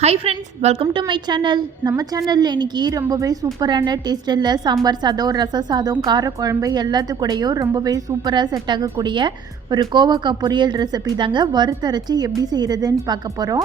Hi friends welcome to my channel நம்ம சேனலில் இன்றைக்கி ரொம்பவே சூப்பரான டேஸ்டில் சாம்பார் சாதம் ரச சாதம் காரக்குழம்பு எல்லாத்துக்கூடையும் ரொம்பவே சூப்பராக செட் ஆகக்கூடிய ஒரு கோவக்காய் பொரியல் ரெசிபி தாங்க. வறுத்தரைச்சி எப்படி செய்கிறதுன்னு பார்க்க போகிறோம்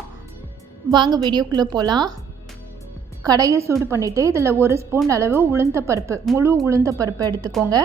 வாங்க வீடியோக்குள்ளே போகலாம் கடையை சூடு பண்ணிவிட்டு இதில் ஒரு ஸ்பூன் அளவு உளுந்த பருப்பு முழு உளுந்த பருப்பு எடுத்துக்கோங்க.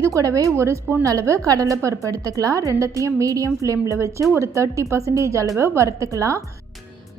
இது கூடவே ஒரு ஸ்பூன் அளவு கடலை பருப்பு எடுத்துக்கலாம். ரெண்டத்தையும் மீடியம் ஃப்ளேமில் வச்சு ஒரு தேர்ட்டி பர்சன்டேஜ் அளவு வறுத்துக்கலாம்.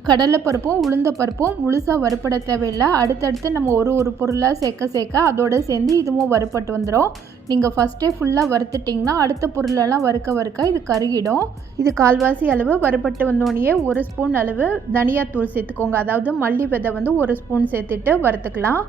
கடலைப்பருப்பும் உளுந்த பருப்பும் முழுசாக வறுப்பட தேவையில்லை. அடுத்தடுத்து நம்ம ஒரு ஒரு பொருளாக சேர்க்க சேர்க்க அதோடு சேர்ந்து இதுவும் வறுப்பட்டு வந்துடும் நீங்கள் ஃபஸ்ட்டே ஃபுல்லாக வறுத்துட்டிங்கன்னா அடுத்த பொருளெல்லாம் வறுக்க வறுக்க இது கருகிடும். இது கால்வாசி அளவு வறுப்பட்டு வந்தோடனே ஒரு ஸ்பூன் அளவு தனியாத்தூள் சேர்த்துக்கோங்க. அதாவது மல்லி விதை வந்து ஒரு ஸ்பூன் சேர்த்துட்டு வறுத்துக்கலாம்.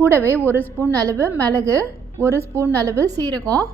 கூடவே ஒரு ஸ்பூன் அளவு மிளகு ஒரு ஸ்பூன் அளவு சீரகம்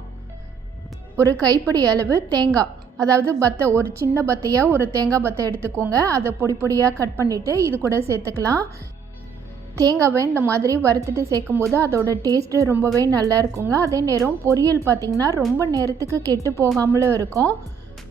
ஒரு கைப்பிடி அளவு தேங்காய். அதாவது பத்தை ஒரு சின்ன பத்தையாக ஒரு தேங்காய் பத்தை எடுத்துக்கோங்க. அதை பொடி பொடியாக கட் பண்ணிவிட்டு இது கூட சேர்த்துக்கலாம். தேங்காவை இந்த மாதிரி வறுத்துட்டு சேர்க்கும்போது அதோட டேஸ்ட்டு ரொம்பவே நல்லா இருக்குங்க. அதே நேரம் பொரியல் பார்த்திங்கன்னா ரொம்ப நேரத்துக்கு கெட்டு போகாமலும் இருக்கும்.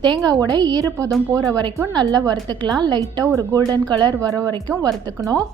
தேங்காவோட ஈரப்பதம் போகிற வரைக்கும் நல்லா வறுத்துக்கலாம். லைட்டாக ஒரு கோல்டன் கலர் வர வரைக்கும் வறுத்துக்கணும்.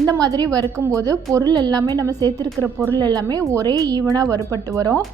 இந்த மாதிரி வறுக்கும்போது பொருள் எல்லாமே நம்ம சேர்த்துருக்கிற பொருள் எல்லாமே ஒரே ஈவனாக வறுப்பட்டு வரும்.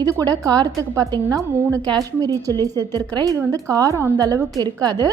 இது கூட காரத்துக்கு பார்த்திங்கன்னா மூணு காஷ்மீரி சில்லி சேர்த்துருக்குறேன். இது வந்து காரம் அந்த அளவுக்கு இருக்காது.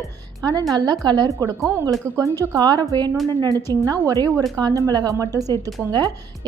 ஆனால் நல்லா கலர் கொடுக்கும். உங்களுக்கு கொஞ்சம் காரம் வேணும்னு நினச்சிங்கன்னா ஒரே ஒரு காஞ்ச மிளகாய் மட்டும் சேர்த்துக்கோங்க.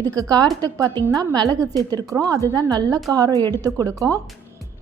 இதுக்கு காரத்துக்கு பார்த்திங்கன்னா மிளகு சேர்த்துருக்குறோம். அதுதான் நல்ல காரம் எடுத்து கொடுக்கும்.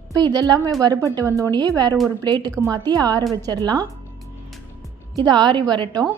இப்போ இதெல்லாமே வறுபட்டு வந்தோடனே வேறு ஒரு பிளேட்டுக்கு மாற்றி ஆற வச்சிடலாம். இது ஆறி வரட்டும்.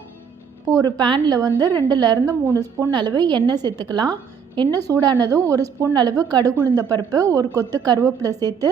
இப்போ ஒரு பேனில் வந்து ரெண்டுலேருந்து மூணு ஸ்பூன் அளவு எண்ணெய் சேர்த்துக்கலாம். எண்ணெய் சூடானதும் ஒரு ஸ்பூன் அளவு கடுகுளுந்த பருப்பு ஒரு கொத்து கருவேப்பிலை சேர்த்து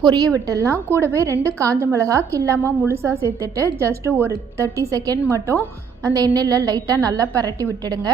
பொரிய விட்டுடலாம். கூடவே ரெண்டு காஞ்ச மிளகா கில்லாமல் முழுசாக சேர்த்துட்டு ஜஸ்ட்டு ஒரு தேர்ட்டி செகண்ட் மட்டும் அந்த எண்ணெயில் லைட்டாக நல்லா பரட்டி விட்டுடுங்க.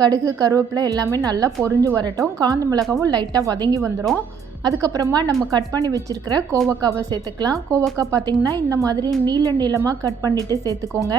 கடுகு கருவேப்பிலை எல்லாமே நல்லா பொரிஞ்சு வரட்டும். காஞ்ச மிளகாவும் லைட்டாக வதங்கி வந்துடும் அதுக்கப்புறமா நம்ம கட் பண்ணி வச்சுருக்கிற கோவக்காவை சேர்த்துக்கலாம். கோவக்காய் பார்த்திங்கன்னா இந்த மாதிரி நீள நீளமாக கட் பண்ணிவிட்டு சேர்த்துக்கோங்க.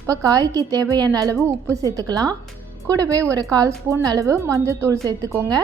இப்போ காய்க்கு தேவையான அளவு உப்பு சேர்த்துக்கலாம். கூடவே ஒரு கால் ஸ்பூன் அளவு மஞ்சத்தூள் சேர்த்துக்கோங்க.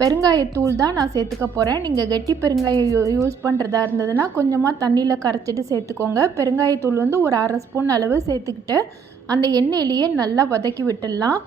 பெருங்காயத்தூள் தான் நான் சேர்த்துக்க போகிறேன் நீங்கள் கெட்டி பெருங்காயம் யூ யூஸ் பண்ணுறதா இருந்ததுன்னா கொஞ்சமாக தண்ணியில் கரைச்சிட்டு சேர்த்துக்கோங்க. பெருங்காயத்தூள் வந்து ஒரு அரை ஸ்பூன் அளவு சேர்த்துக்கிட்டு அந்த எண்ணெயிலேயே நல்லா வதக்கி விட்டுடலாம்.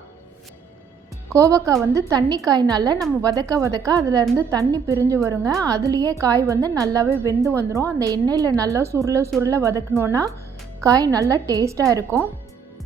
கோவக்காய் வந்து தண்ணி காய்னால் நம்ம வதக்க வதக்க அதுலேருந்து தண்ணி பிரிஞ்சு வருங்க. அதுலேயே காய் வந்து நல்லாவே வெந்து வந்துடும் அந்த எண்ணெயில் நல்லா சுருள சுருள வதக்கணுன்னா காய் நல்லா டேஸ்ட்டாக இருக்கும்.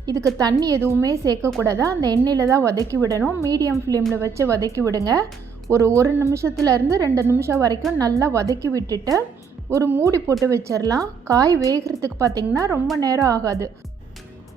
இதுக்கு தண்ணி எதுவுமே சேர்க்கக்கூடாது. அந்த எண்ணெயில் தான் வதக்கி விடணும். மீடியம் ஃப்ளேமில் வச்சு வதக்கி விடுங்க. ஒரு ஒரு நிமிஷத்துலேருந்து ரெண்டு நிமிஷம் வரைக்கும் நல்லா வதக்கி விட்டுட்டு ஒரு மூடி போட்டு வச்சிடலாம் காய் வேகிறதுக்கு பார்த்திங்கன்னா ரொம்ப நேரம் ஆகாது.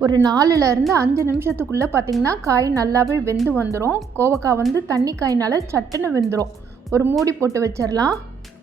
ஒரு நாலுலேருந்து அஞ்சு நிமிஷத்துக்குள்ளே பார்த்திங்கன்னா காய் நல்லாவே வெந்து வந்துடும் கோவக்காய் வந்து தண்ணி காயினால் சட்டுன்னு வெந்துடும் ஒரு மூடி போட்டு வச்சிடலாம்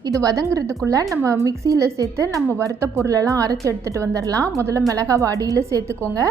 இது வதங்குறதுக்குள்ளே நம்ம மிக்சியில் சேர்த்து நம்ம வறுத்த பொருளெல்லாம் அரைச்சி எடுத்துகிட்டு வந்துடலாம் முதல்ல மிளகாவை அடியில் சேர்த்துக்கோங்க.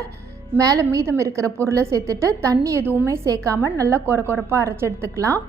மேலே மீதம் இருக்கிற பொருளை சேர்த்துட்டு தண்ணி எதுவுமே சேர்க்காம நல்லா குறை குறைப்பாக அரைச்சி எடுத்துக்கலாம்.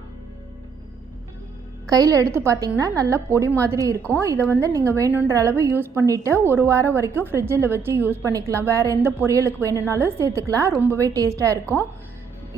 கையில் எடுத்து பார்த்தீங்கன்னா நல்லா பொடி மாதிரி இருக்கும். இதை வந்து நீங்கள் வேணுன்ற அளவு யூஸ் பண்ணிவிட்டு ஒரு வாரம் வரைக்கும் ஃப்ரிட்ஜில் வச்சு யூஸ் பண்ணிக்கலாம். வேறு எந்த பொரியலுக்கு வேணும்னாலும் சேர்த்துக்கலாம். ரொம்பவே டேஸ்ட்டாக இருக்கும்.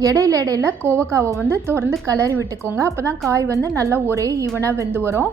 இடையில இடையில கோவக்காவை வந்து திறந்து கலரி விட்டுக்கோங்க. அப்போ தான் காய் வந்து நல்லா ஒரே ஈவனாக வெந்து வரும்.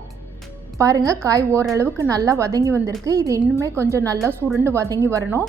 பாருங்கள் காய் ஓரளவுக்கு நல்லா வதங்கி வந்திருக்கு. இது இன்னுமே கொஞ்சம் நல்லா சுருண்டு வதங்கி வரணும்.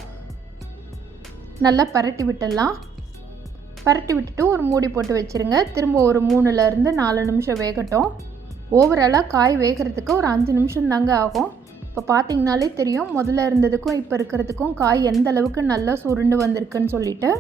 நல்லா பரட்டி விட்டுடலாம். பரட்டி விட்டுட்டு ஒரு மூடி போட்டு வச்சுருங்க. திரும்ப ஒரு மூணுலேருந்து நாலு நிமிஷம் வேகட்டும். ஓவராலாக காய் வேகிறதுக்கு ஒரு அஞ்சு நிமிஷம் தாங்க ஆகும். இப்போ பார்த்தீங்கனாலே தெரியும் முதல்ல இருந்ததுக்கும் இப்போ இருக்கிறதுக்கும் காய் எந்த அளவுக்கு நல்லா சுருண்டு வந்திருக்குன்னு சொல்லிட்டு.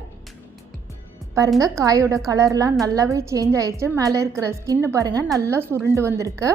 பாருங்கள் காயோட கலர்லாம் நல்லாவே சேஞ்ச் ஆயிடுச்சு. மேலே இருக்கிற ஸ்கின்னு பாருங்கள் நல்லா சுருண்டு வந்திருக்கு.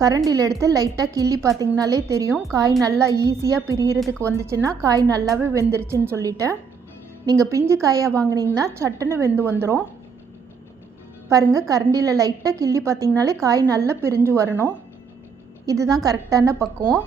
கரண்டியில் எடுத்து லைட்டாக கிள்ளி பார்த்தீங்கனாலே தெரியும். காய் நல்லா ஈஸியாக பிரிகிறதுக்கு வந்துச்சுன்னா காய் நல்லாவே வெந்துருச்சுன்னு சொல்லிட்டேன். நீங்கள் பிஞ்சு காயாக வாங்கினீங்கன்னா சட்டுன்னு வெந்து வந்துடும் பாருங்கள் கரண்டியில் லைட்டாக கிள்ளி பார்த்தீங்கனாலே காய் நல்லா பிரிஞ்சு வரணும். இதுதான் கரெக்டான பக்குவம்.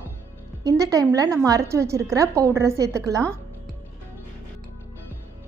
இந்த டைமில் நம்ம அரைச்சி வச்சுருக்கிற பவுடரை சேர்த்துக்கலாம்.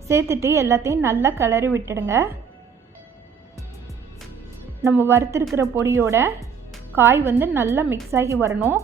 சேர்த்துட்டு எல்லாத்தையும் நல்லா கிளறி விட்டுடுங்க. நம்ம வறுத்துருக்கிற பொடியோட காய் வந்து நல்லா மிக்ஸ் ஆகி வரணும்.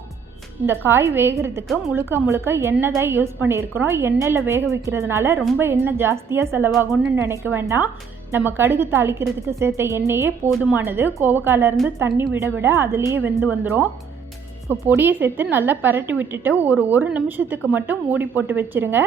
இந்த காய் வேகிறதுக்கு முழுக்க முழுக்க எண்ணெய் தான் யூஸ் பண்ணியிருக்கிறோம். எண்ணெயில் வேக வைக்கிறதுனால ரொம்ப எண்ணெய் ஜாஸ்தியாக செலவாகும்னு நினைக்க வேண்டாம். நம்ம கடுகு தாளிக்கிறதுக்கு சேர்த்த எண்ணெயே போதுமானது. கோவக்காலேருந்து தண்ணி விட விட அதுலேயே வெந்து வந்துடும் இப்போ பொடியை சேர்த்து நல்லா பரட்டி விட்டுட்டு ஒரு ஒரு நிமிஷத்துக்கு மட்டும் மூடி போட்டு வச்சுருங்க.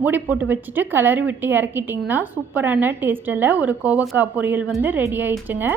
மூடி போட்டு வச்சுட்டு கலரி விட்டு இறக்கிட்டிங்கன்னா சூப்பரான டேஸ்ட்டில் ஒரு கோவக்காய் பொரியல் வந்து ரெடி ஆயிடுச்சுங்க.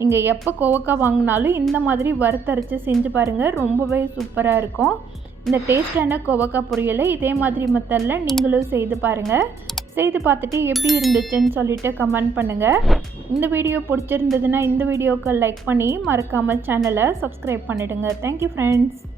நீங்கள் எப்போ கோவக்காய் வாங்கினாலும் இந்த மாதிரி வறுத்தரைச்சி செஞ்சு பாருங்கள் ரொம்பவே சூப்பராக இருக்கும். இந்த டேஸ்டான கோவக்காய் பொரியலை இதே மாதிரி மெத்தடில் நீங்களும் செய்து பாருங்கள் செய்து பார்த்துட்டு எப்படி இருந்துச்சுன்னு சொல்லிட்டு கமெண்ட் பண்ணுங்கள் இந்த வீடியோ பிடிச்சிருந்ததுன்னா இந்த வீடியோக்கு லைக் பண்ணி மறக்காமல் சேனலை சப்ஸ்கிரைப் பண்ணிவிடுங்க தேங்க்யூ ஃப்ரெண்ட்ஸ்